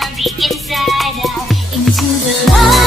I'll be inside out into the light.